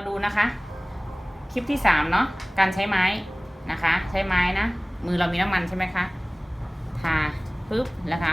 มาดูนะคะ คลิปที่สามเนาะการใช้ไม้นะคะ ใช้ไม้นะ มือเรามีน้ำมันใช่ไหมคะทาปึ๊บนะคะ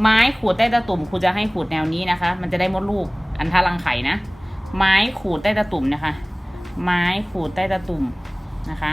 ไม้ขูดใต้ตะตุ่มครูจะให้ขูดแนวนี้นะคะ มันจะได้มดลูกอันทารังไข่นะ ไม้ขูดใต้ตะตุ่มนะคะ ไม้ขูดใต้ตะตุ่มนะคะ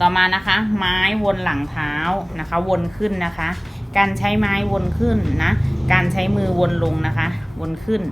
ต่อมานะคะ ไม้วนหลังเท้านะคะ วนขึ้นนะคะ การใช้ไม้วนขึ้นนะ การใช้มือวนลงนะคะ วนขึ้น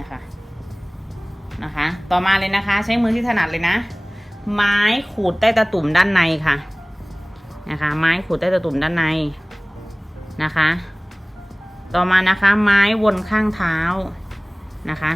นะคะ นะคะ ต่อมาเลยนะคะ ใช้มือที่ถนัดเลยนะ ไม้ขูดใต้ตะตุ่มด้านในค่ะนะคะ ไม้ขูดใต้ตะตุ่มด้านในนะคะ ต่อมานะคะ ไม้วนข้างเท้านะคะ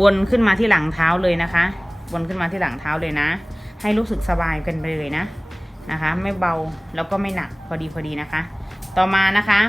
วนขึ้นมาที่หลังเท้าเลยนะคะ วนขึ้นมาที่หลังเท้าเลยนะ ให้รู้สึกสบายกันไปเลยนะนะคะ ไม่เบาแล้วก็ไม่หนักพอดีพอดีนะคะ ต่อมานะคะ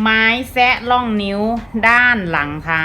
ไม้แซะล่องนิ้วด้านหลังเท้า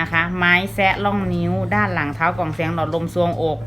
นะคะ ไม้แซะล่องนิ้ว ด้านหลังเท้ากล่องเสียงหลอดลมซวงอก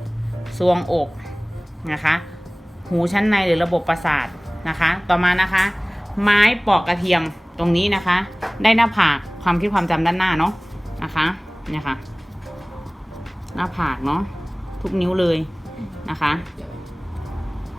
ซวงอกนะคะ หูชั้นในหรือระบบประสาทนะคะ ต่อมานะคะ ไม้ปอกกระเทียมตรงนี้นะคะ ได้หน้าผากความคิดความจำด้านหน้าเนาะนะคะเนี่ยค่ะ หน้าผากเนาะทุกนิ้วเลยนะคะ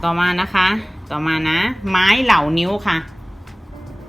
ต่อมานะคะ ต่อมานะ ไม้เหล่านิ้วค่ะ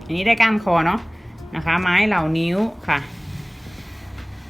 อันนี้ได้ก้านคอเนาะนะคะ ไม้เหล่านิ้วค่ะ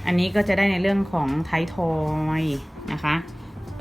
อันนี้ก็จะได้ในเรื่องของไททอยนะคะ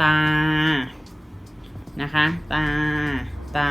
ตา นะคะ ตา ตา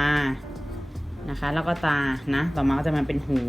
นะคะ แล้วก็ตา นะ ต่อมาก็จะมาเป็นหู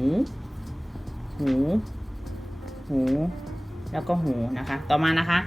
หู หู แล้วก็หูนะคะ ต่อมานะคะ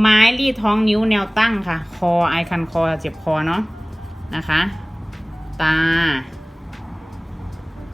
ไม้รีดท้องนิ้วแนวตั้งค่ะ คอไอคันคอเจ็บคอเนาะ นะคะ ตา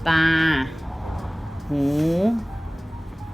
ตา หู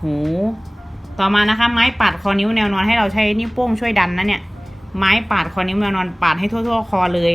หู ต่อมานะคะ ไม้ปาดคอนิ้วแนวนอนให้เราใช้นิ้วโป้งช่วยดันนะเนี่ย ไม้ปาดคอนิ้วแนวนอนปาดให้ทั่ว ๆ คอเลย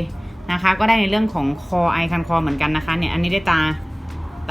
นะคะ ก็ได้ในเรื่องของคอไอคันคอเหมือนกันนะคะ เนี่ยอันนี้ได้ตา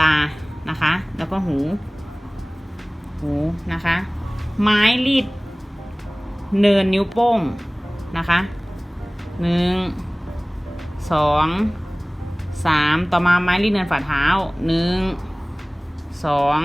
ตานะคะ แล้วก็หู หูนะคะ ไม้รีดเนินนิ้วโป้งนะคะหนึ่งสองสามต่อมาไม้รีดเนินฝ่าเท้าหนึ่งสอง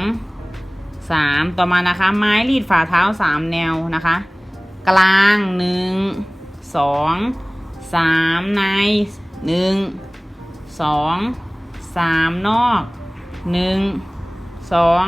สามต่อมานะคะ ไม้รีดฝ่าเท้าสามแนวนะคะ กลางหนึ่งสองสามในหนึ่งสองสามนอกหนึ่งสอง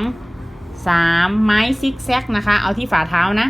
สามไม้ซิกแซกนะคะ เอาที่ฝ่าเท้านะ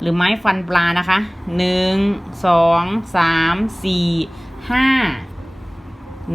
หรือไม้ฟันปลานะคะหนึ่งสองสามสี่ห้า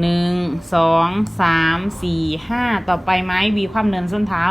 หนึ่งสองสามสี่ห้าต่อไปไม้วีคว่ำเนินส้นเท้า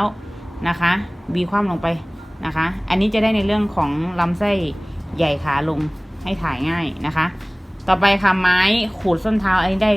นะคะวีคว่ำลงไปนะคะ อันนี้จะได้ในเรื่องของลำไส้ใหญ่ขาลงให้ถ่ายง่ายนะคะ ต่อไปค่ะไม้ขูดส้นเท้าอันนี้ได้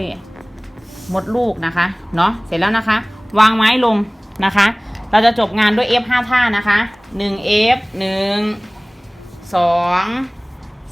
มดลูกนะคะเนาะเสร็จแล้วนะคะ วางไม้ลงนะคะ เราจะจบงานด้วย F 5ท่านะคะ1 F 1สอง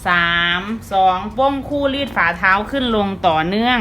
สามสองโป้งคู่รีดฝ่าเท้าขึ้นลงต่อเนื่อง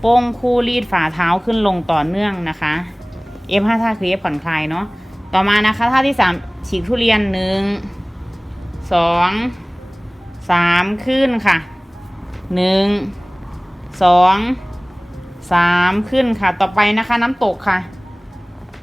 โป้งคู่รีดฝ่าเท้าขึ้นลงต่อเนื่องนะคะ F ห้าท่าคือ F ผ่อนคลายเนาะ ต่อมานะคะท่าที่สามฉีกทุเรียนหนึ่งสองสามขึ้นค่ะหนึ่งสองสามขึ้นค่ะ ต่อไปนะคะน้ำตกค่ะ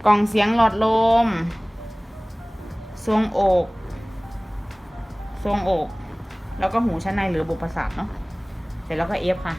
กล่องเสียงหลอดลม ทรงอก ทรงอก แล้วก็หูชั้นในหรือบบประสาทเนาะเสร็จแล้วก็เอฟค่ะ